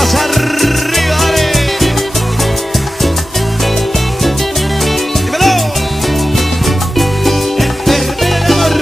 más arriba, dale. Dímelo. Este es el amor.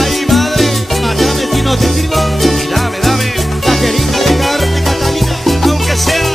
Ay, madre, matame si no te sirvo. Y dame, dame. Tajerita de carne, Catalina, aunque sea.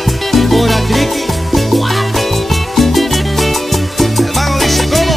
Por atriqui. El mago dice cómo.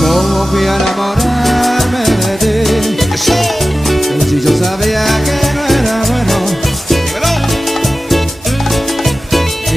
¿Cómo fui a enamorar?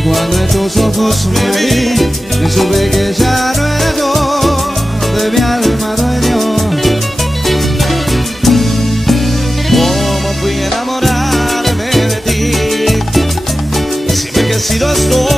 Cuando en tus ojos me vi, y supe que ya no era yo de mi alma dueño. ¿Cómo fui a enamorarme de ti? Si me he sido estoy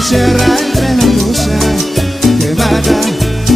encierra entre la lucha, que mata,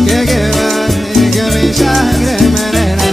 que quema y que mi sangre envenena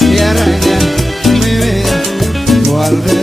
y arranca mi vida. Cual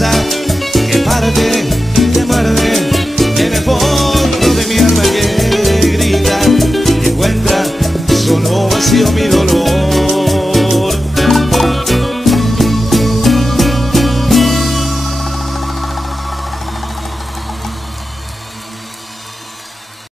esperanza, que que